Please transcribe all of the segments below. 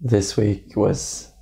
This week was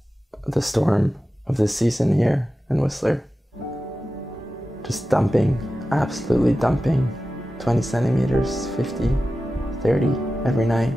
the storm of the season here in Whistler. Just dumping, absolutely dumping. 20 centimeters, 50, 30 every night.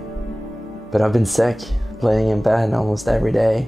But I've been sick, laying in bed almost every day.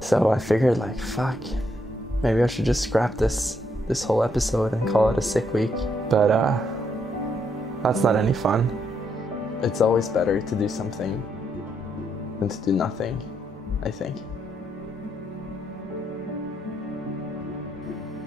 So I figured like, fuck, maybe I should just scrap this this whole episode and call it a sick week. But uh that's not any fun. It's always better to do something than to do nothing, I think.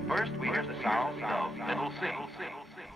First, we hear the sound of Middle C.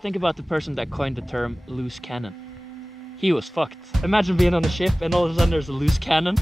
Think about the person that coined the term loose cannon. He was fucked. Imagine being on a ship and all of a sudden there's a loose cannon.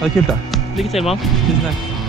Det kult, da. Lykke til, mann. Tusen takk.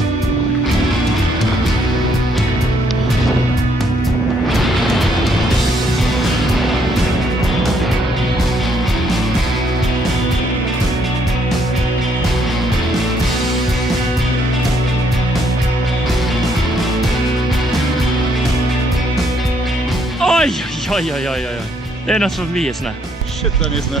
Oi, oi, oi, oi, oi. Det er nesten for mye snø. Shit, det er mye snø.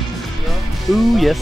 Ooh, yes.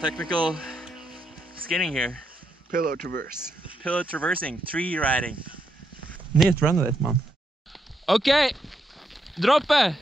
Technical skinning here. Pillow traverse. Pillow traversing, tree riding. Nytt runnet ditt, man. Ok, drop it.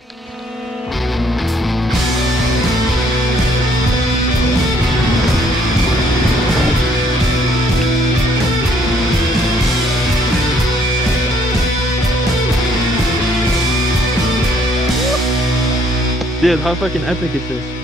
Dude, how fucking epic is this?